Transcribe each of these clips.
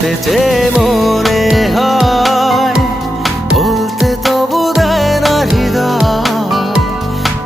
বলতে যে মনে হয় বলতে তবু দেয় না হৃদয়।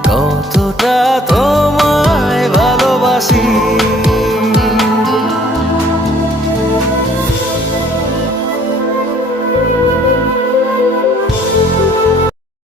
কতটা তোমায় ভালোবাসি।